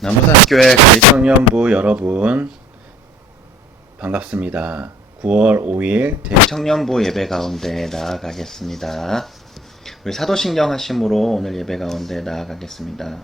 남부산교회 대청년부 여러분 반갑습니다. 9월 5일 대청년부 예배 가운데 나아가겠습니다. 우리 사도신경 하심으로 오늘 예배 가운데 나아가겠습니다.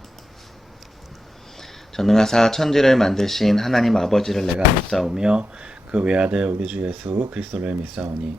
전능하사 천지를 만드신 하나님 아버지를 내가 믿사오며 그 외아들 우리 주 예수 그리스도를 믿사오니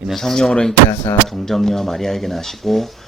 이는 성령으로 잉태하사 동정녀 마리아에게 나시고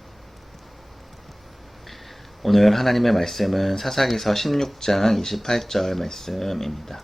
오늘 하나님의 말씀은 사사기서 16장 28절 말씀입니다.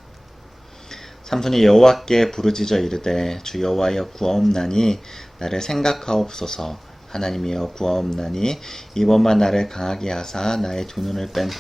삼손이 여호와께 부르짖어 이르되 주 여호와여 구하옵나니 나를 생각하옵소서 하나님이여 구하옵나니 이번만 나를 강하게 하사 나의 두 눈을 뺀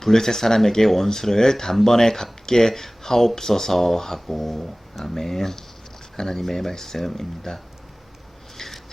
블레셋 사람에게 원수를 단번에 갚게 하옵소서 하고 아멘 하나님의 말씀입니다.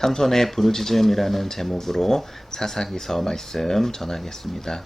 삼손의 부르짖음이라는 제목으로 사사기서 말씀 전하겠습니다.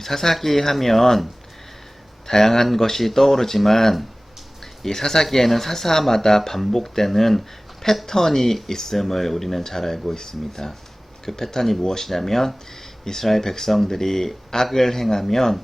사사기 하면 다양한 것이 떠오르지만 이 사사기에는 사사마다 반복되는 패턴이 있음을 우리는 잘 알고 있습니다. 그 패턴이 무엇이냐면 이스라엘 백성들이 악을 행하면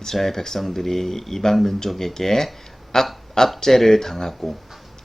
이스라엘 백성들이 이방 민족에게 악, 압제를 당하고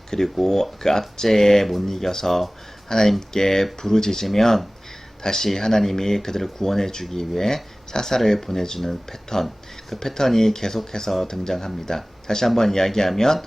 그리고 그 압제에 못 이겨서 하나님께 부르짖으면 다시 하나님이 그들을 구원해 주기 위해 사사를 보내주는 패턴 그 패턴이 계속해서 등장합니다. 다시 한번 이야기하면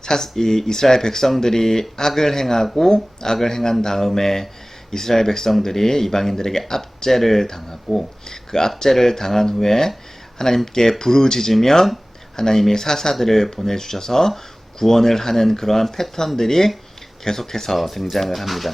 사, 이, 이스라엘 백성들이 악을 행하고 악을 행한 다음에 이스라엘 백성들이 이방인들에게 압제를 당하고 그 압제를 당한 후에 하나님께 부르짖으면 하나님이 사사들을 보내주셔서 구원을 하는 그러한 패턴들이 계속해서 등장을 합니다.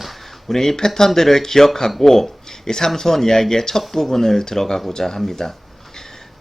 우리 이 패턴들을 기억하고 이 삼손 이야기의 첫 부분을 들어가고자 합니다.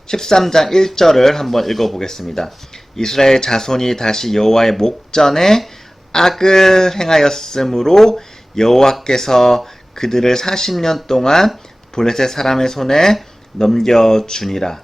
13장 1절을 한번 읽어보겠습니다. 이스라엘 자손이 다시 여호와의 목전에 악을 행하였으므로 여호와께서 그들을 40년 동안 블레셋 사람의 손에 넘겨주니라.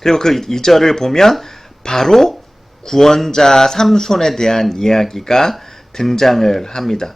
그리고 그 2절을 보면 바로 구원자 삼손에 대한 이야기가 등장을 합니다.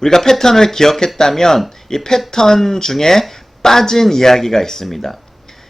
우리가 패턴을 기억했다면 이 패턴 중에 빠진 이야기가 있습니다.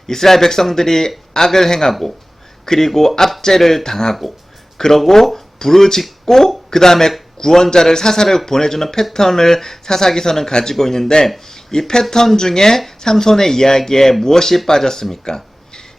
이스라엘 백성들이 악을 행하고 그리고 압제를 당하고 그러고 부르짖고 그 다음에 구원자를 사사를 보내주는 패턴을 사사기서는 가지고 있는데 이 패턴 중에 삼손의 이야기에 무엇이 빠졌습니까?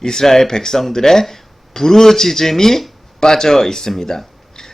이스라엘 백성들의 부르짖음이 빠져 있습니다.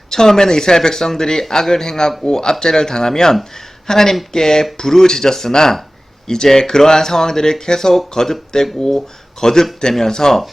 처음에는 이스라엘 백성들이 악을 행하고 압제를 당하면 하나님께 부르짖었으나 이제 그러한 상황들이 계속 거듭되고 거듭되면서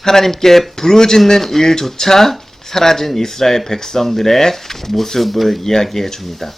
하나님께 부르짖는 일조차 사라진 이스라엘 백성들의 모습을 이야기해 줍니다.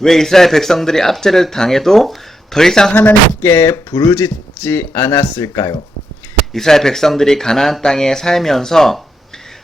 왜 이스라엘 백성들이 압제를 당해도 더 이상 하나님께 부르짖지 않았을까요? 이스라엘 백성들이 가나안 땅에 살면서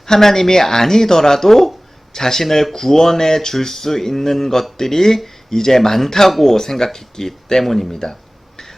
하나님이 아니더라도 자신을 구원해 줄 수 있는 것들이 이제 많다고 생각했기 때문입니다.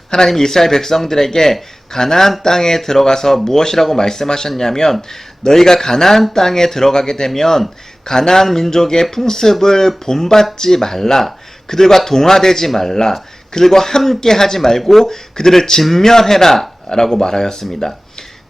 하나님이 이스라엘 백성들에게 가나안 땅에 들어가서 무엇이라고 말씀하셨냐면 너희가 가나안 땅에 들어가게 되면 가나안 민족의 풍습을 본받지 말라. 그들과 동화되지 말라. 그들과 함께 하지 말고 그들을 진멸해라. 라고 말하였습니다.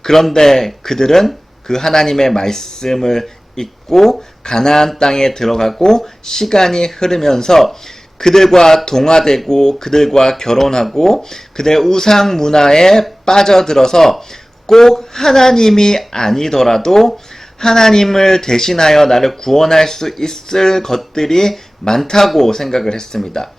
그런데 그들은 그 하나님의 말씀을 잊고 가나안 땅에 들어가고 시간이 흐르면서 그들과 동화되고 그들과 결혼하고 그들의 우상 문화에 빠져들어서 꼭 하나님이 아니더라도 하나님을 대신하여 나를 구원할 수 있을 것들이 많다고 생각을 했습니다.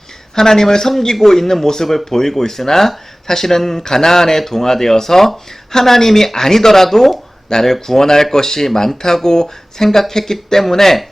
하나님을 섬기고 있는 모습을 보이고 있으나 사실은 가나안에 동화되어서 하나님이 아니더라도 나를 구원할 것이 많다고 생각했기 때문에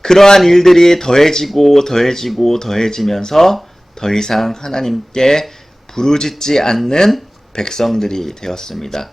그러한 일들이 더해지고 더해지고 더해지면서 더 이상 하나님께 부르짖지 않는 백성들이 되었습니다.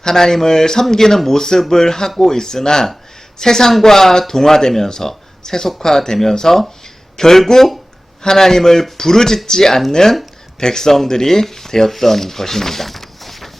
하나님을 섬기는 모습을 하고 있으나 세상과 동화되면서 세속화되면서 결국 하나님을 부르짖지 않는 백성들이 되었던 것입니다.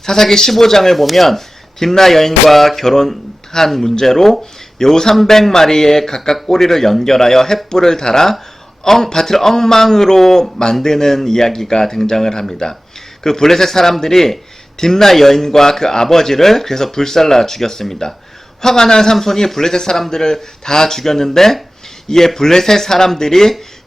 사사기 15장을 보면 딥나 여인과 결혼한 문제로 여우 300마리의 각각 꼬리를 연결하여 횃불을 달아 엉, 밭을 엉망으로 만드는 이야기가 등장을 합니다. 그 블레셋 사람들이 딥나 여인과 그 아버지를 그래서 불살라 죽였습니다. 화가 난 삼손이 블레셋 사람들을 다 죽였는데 이에 블레셋 사람들이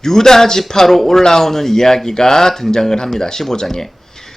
유다 지파로 올라오는 이야기가 등장을 합니다. 15장에.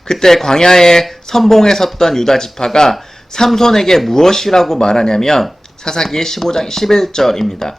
그때 광야에 선봉에 섰던 유다 지파가 삼손에게 무엇이라고 말하냐면 사사기 15장 11절입니다.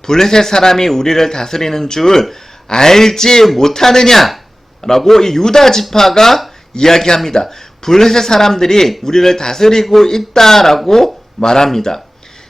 블레셋 사람이 우리를 다스리는 줄 알지 못하느냐? 라고 이 유다 지파가 이야기합니다. 블레셋 사람들이 우리를 다스리고 있다라고 말합니다.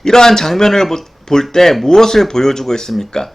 이러한 장면을 볼 때 무엇을 보여주고 있습니까?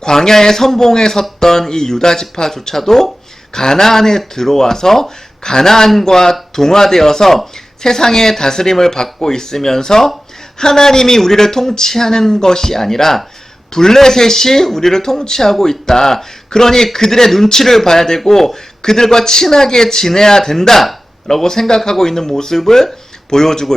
광야의 선봉에 섰던 이 유다 지파조차도 가나안에 들어와서 가나안과 동화되어서 세상의 다스림을 받고 있으면서 하나님이 우리를 통치하는 것이 아니라 블레셋이 우리를 통치하고 있다. 그러니 그들의 눈치를 봐야 되고 그들과 친하게 지내야 된다. 라고 생각하고 있는 모습을 보여주고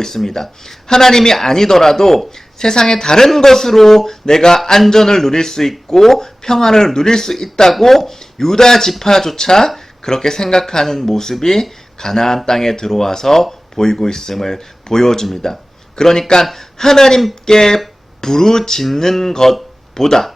있습니다. 하나님이 아니더라도 세상의 다른 것으로 내가 안전을 누릴 수 있고 평안을 누릴 수 있다고 유다 지파조차 그렇게 생각하는 모습이 가나안 땅에 들어와서 보이고 있음을 보여줍니다. 그러니까 하나님께 부르짖는 것보다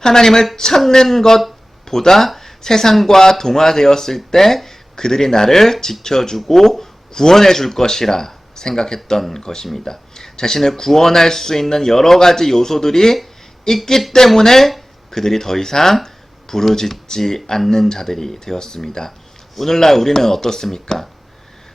하나님을 찾는 것보다 세상과 동화되었을 때 그들이 나를 지켜주고 구원해 줄 것이라 생각했던 것입니다. 자신을 구원할 수 있는 여러 가지 요소들이 있기 때문에 그들이 더 이상 부르짖지 않는 자들이 되었습니다. 오늘날 우리는 어떻습니까?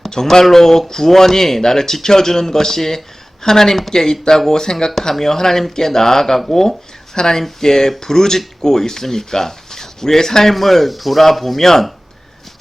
정말로 구원이 나를 지켜주는 것이 하나님께 있다고 생각하며 하나님께 나아가고 하나님께 부르짖고 있습니까? 우리의 삶을 돌아보면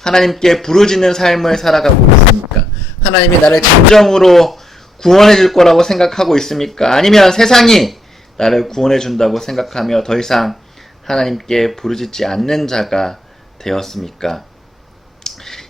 하나님께 부르짖는 삶을 살아가고 있습니까? 하나님이 나를 진정으로 구원해 줄 거라고 생각하고 있습니까? 아니면 세상이 나를 구원해 준다고 생각하며 더 이상 하나님께 부르짖지 않는 자가 되었습니까?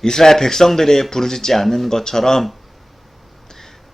이스라엘 백성들이 부르짖지 않는 것처럼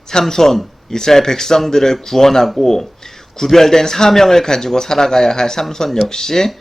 삼손 이스라엘 백성들을 구원하고 구별된 사명을 가지고 살아가야 할 삼손 역시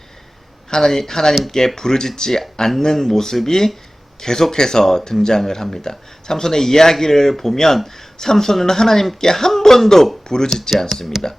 하나님, 하나님께 부르짖지 않는 모습이 계속해서 등장을 합니다. 삼손의 이야기를 보면 삼손은 하나님께 한 번도 부르짖지 않습니다.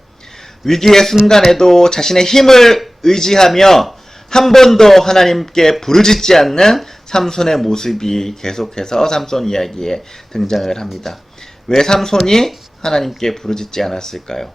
위기의 순간에도 자신의 힘을 의지하며 한 번도 하나님께 부르짖지 않는 삼손의 모습이 계속해서 삼손 이야기에 등장을 합니다. 왜 삼손이 하나님께 부르짖지 않았을까요?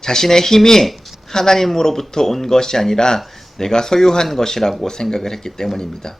자신의 힘이 하나님으로부터 온 것이 아니라 내가 소유한 것이라고 생각을 했기 때문입니다.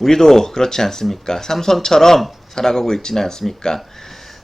우리도 그렇지 않습니까? 삼손처럼 살아가고 있지는 않습니까?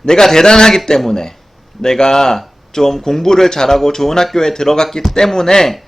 내가 대단하기 때문에, 내가 좀 공부를 잘하고 좋은 학교에 들어갔기 때문에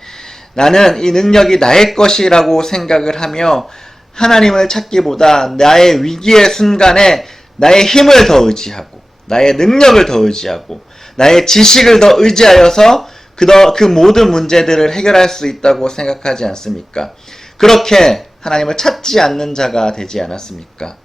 나는 이 능력이 나의 것이라고 생각을 하며 하나님을 찾기보다 나의 위기의 순간에 나의 힘을 더 의지하고, 나의 능력을 더 의지하고, 나의 지식을 더 의지하여서 그 더 그 모든 문제들을 해결할 수 있다고 생각하지 않습니까? 그렇게 하나님을 찾지 않는 자가 되지 않았습니까?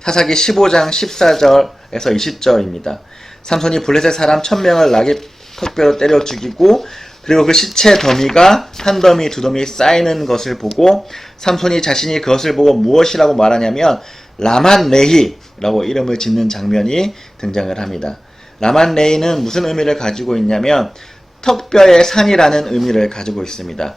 사사기 15장 14절에서 20절입니다. 삼손이 블레셋 사람 천명을 낙의 턱뼈로 때려 죽이고 그리고 그 시체 더미가 한 더미 두 더미 쌓이는 것을 보고 삼손이 자신이 그것을 보고 무엇이라고 말하냐면 라만 레히라고 이름을 짓는 장면이 등장을 합니다. 라만 레히는 무슨 의미를 가지고 있냐면 턱뼈의 산이라는 의미를 가지고 있습니다.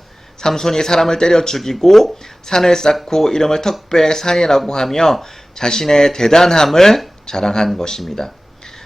삼손이 사람을 때려 죽이고 산을 쌓고 이름을 턱뼈의 산이라고 하며 자신의 대단함을 자랑한 것입니다.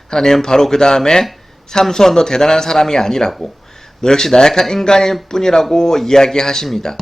하나님은 바로 그 다음에 삼손 너 대단한 사람이 아니라고 너 역시 나약한 인간일 뿐이라고 이야기하십니다.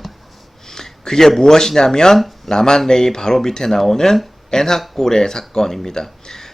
그게 무엇이냐면 라만레이 바로 밑에 나오는 엔학골의 사건입니다.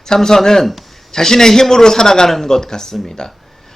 삼손은 자신의 힘으로 살아가는 것 같습니다.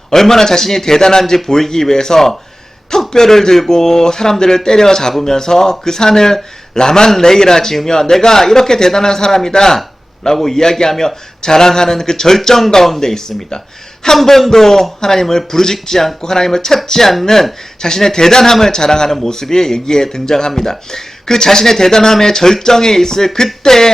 얼마나 자신이 대단한지 보이기 위해서 턱뼈를 들고 사람들을 때려 잡으면서 그 산을 라만 레이라 지으며 내가 이렇게 대단한 사람이다 라고 이야기하며 자랑하는 그 절정 가운데 있습니다. 한 번도 하나님을 부르짖지 않고 하나님을 찾지 않는 자신의 대단함을 자랑하는 모습이 여기에 등장합니다. 그 자신의 대단함의 절정에 있을 그때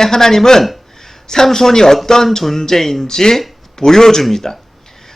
하나님은 삼손이 어떤 존재인지 보여줍니다.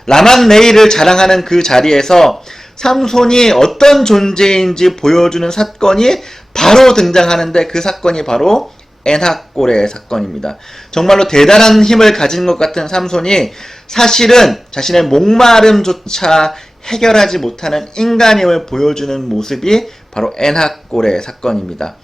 라만 레이를 자랑하는 그 자리에서 삼손이 어떤 존재인지 보여주는 사건이 바로 등장하는데 그 사건이 바로 엔학골의 사건입니다. 정말로 대단한 힘을 가진 것 같은 삼손이 사실은 자신의 목마름조차 해결하지 못하는 인간임을 보여주는 모습이 바로 엔학골의 사건입니다.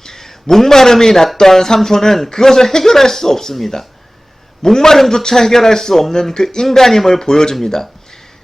목마름이 났던 삼손은 그것을 해결할 수 없습니다. 목마름조차 해결할 수 없는 그 인간임을 보여줍니다.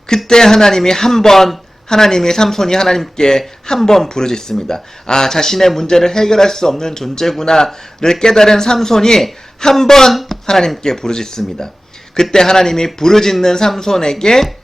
그때 하나님이 한 번, 하나님이 삼손이 하나님께 한 번 부르짖습니다. 아, 자신의 문제를 해결할 수 없는 존재구나를 깨달은 삼손이 한 번 하나님께 부르짖습니다. 그때 하나님이 부르짖는 삼손에게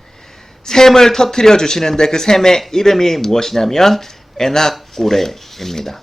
샘을 터트려 주시는데 그 샘의 이름이 무엇이냐면 에나꼬레입니다.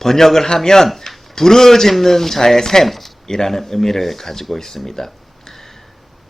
번역을 하면 부르짖는 자의 샘이라는 의미를 가지고 있습니다.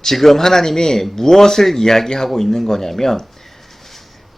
지금 하나님이 무엇을 이야기하고 있는 거냐면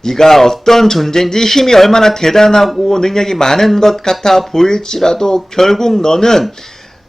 네가 어떤 존재인지 힘이 얼마나 대단하고 능력이 많은 것 같아 보일지라도 결국 너는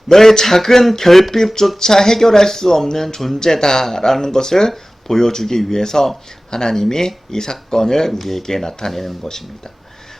너의 작은 결핍조차 해결할 수 없는 존재다라는 것을 보여주기 위해서 하나님이 이 사건을 우리에게 나타내는 것입니다.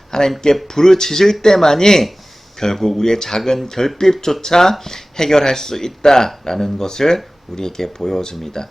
하나님께 부르짖을 때만이 결국 우리의 작은 결핍조차 해결할 수 있다라는 것을 우리에게 보여줍니다.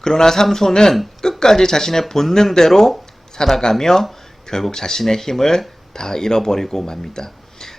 그러나 삼손은 끝까지 자신의 본능대로 살아가며 결국 자신의 힘을 다 잃어버리고 맙니다.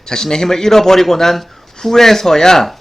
자신의 힘을 잃어버리고 난 후에서야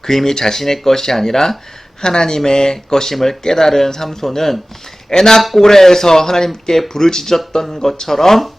그 힘이 자신의 것이 아니라 하나님의 것임을 깨달은 삼손은 에나꼬레에서 하나님께 부르짖었던 것처럼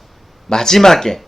마지막에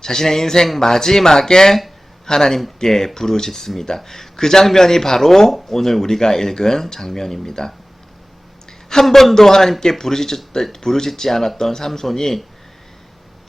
자신의 인생 마지막에 하나님께 부르짖습니다. 그 장면이 바로 오늘 우리가 읽은 장면입니다. 한 번도 하나님께 부르짖지 않았던 삼손이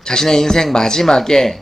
자신의 인생 마지막에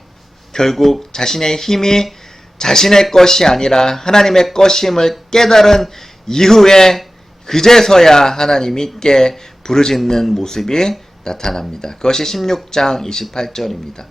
결국 자신의 힘이 자신의 것이 아니라 하나님의 것임을 깨달은 이후에 그제서야 하나님께 부르짖는 모습이 나타납니다. 그것이 16장 28절입니다.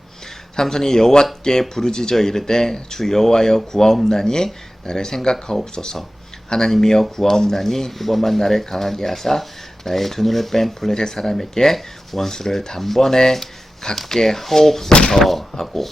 삼손이 여호와께 부르짖어 이르되 주 여호와여 구하옵나니 나를 생각하옵소서 하나님이여 구하옵나니 이번만 나를 강하게 하사 나의 두 눈을 뺀 블레셋 사람에게 원수를 단번에 갖게 하옵소서 하고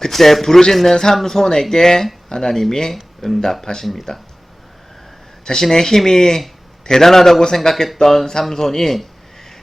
그때 부르짖는 삼손에게 하나님이 응답하십니다. 자신의 힘이 대단하다고 생각했던 삼손이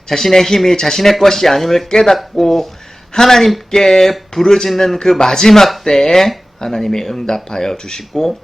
자신의 힘이 자신의 것이 아님을 깨닫고 하나님께 부르짖는 그 마지막 때에 하나님이 응답하여 주시고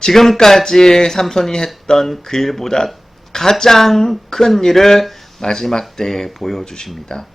지금까지 삼손이 했던 그 일보다 가장 큰 일을 마지막 때에 보여주십니다.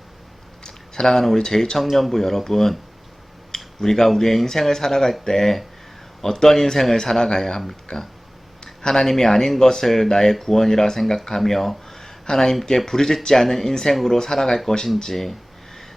사랑하는 우리 제2청년부 여러분, 우리가 우리의 인생을 살아갈 때 어떤 인생을 살아가야 합니까? 하나님이 아닌 것을 나의 구원이라 생각하며 하나님께 부르짖지 않은 인생으로 살아갈 것인지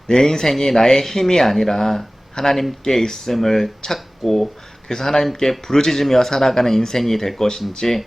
내 인생이 나의 힘이 아니라 하나님께 있음을 찾고 그래서 하나님께 부르짖으며 살아가는 인생이 될 것인지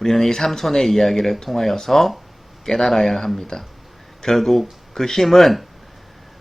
우리는 이 삼손의 이야기를 통하여서 깨달아야 합니다. 결국 그 힘은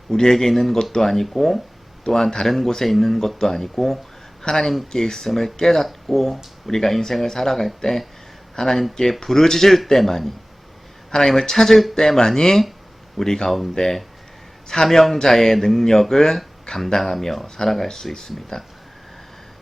우리에게 있는 것도 아니고 또한 다른 곳에 있는 것도 아니고 하나님께 있음을 깨닫고 우리가 인생을 살아갈 때 하나님께 부르짖을 때만이 하나님을 찾을 때만이 우리 가운데 사명자의 능력을 감당하며 살아갈 수 있습니다.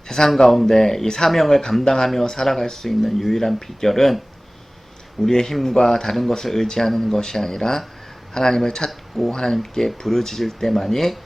세상 가운데 이 사명을 감당하며 살아갈 수 있는 유일한 비결은 우리의 힘과 다른 것을 의지하는 것이 아니라 하나님을 찾고 하나님께 부르짖을 때만이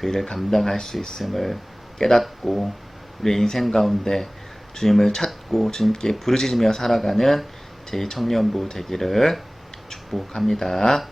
그 일을 감당할 수 있음을 깨닫고 우리의 인생 가운데 주님을 찾고 주님께 부르짖으며 살아가는 제2청년부 되기를 축복합니다.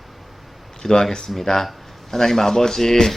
기도하겠습니다. 하나님 아버지,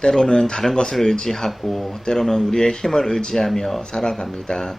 때로는 다른 것을 의지하고, 때로는 우리의 힘을 의지하며 살아갑니다.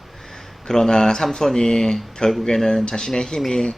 그러나 삼손이 결국에는 자신의 힘이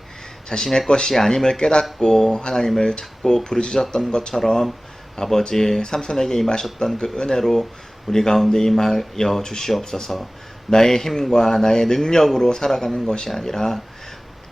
자신의 것이 아님을 깨닫고 하나님을 찾고 부르짖었던 것처럼 아버지 삼손에게 임하셨던 그 은혜로 우리 가운데 임하여 주시옵소서. 나의 힘과 나의 능력으로 살아가는 것이 아니라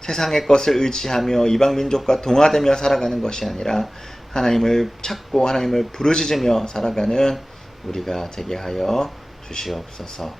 세상의 것을 의지하며 이방 민족과 동화되며 살아가는 것이 아니라 하나님을 찾고 하나님을 부르짖으며 살아가는 우리가 되게 하여 주시옵소서.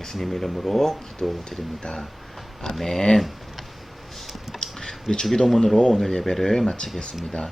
예수님 이름으로 기도드립니다. 아멘. 우리 주기도문으로 오늘 예배를 마치겠습니다.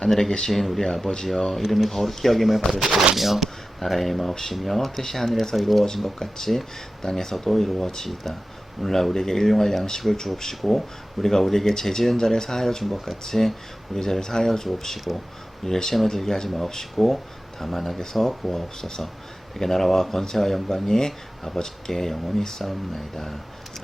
하늘에 계신 우리 아버지여 이름이 거룩히 여김을 받으시려며 나라의 마옵시며 뜻이 하늘에서 이루어진 것 같이 땅에서도 이루어지이다. 오늘날 우리에게 일용할 양식을 주옵시고 우리가 우리에게 죄지은 자를 사하여 준 것 같이 우리 죄를 사하여 주옵시고 우리를 시험에 들게 하지 마옵시고 다만 악에서 구하옵소서. 이게 나라와 권세와 영광이 아버지께 영원히 싸움나이다.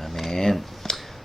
아멘.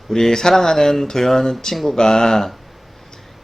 우리 사랑하는 도연 친구가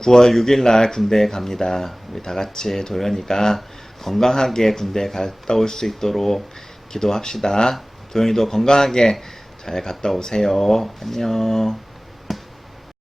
9월 6일 날 군대에 갑니다. 우리 다 같이 도연이가 건강하게 군대에 갔다 올 수 있도록 기도합시다. 도연이도 건강하게 잘 갔다 오세요. 안녕.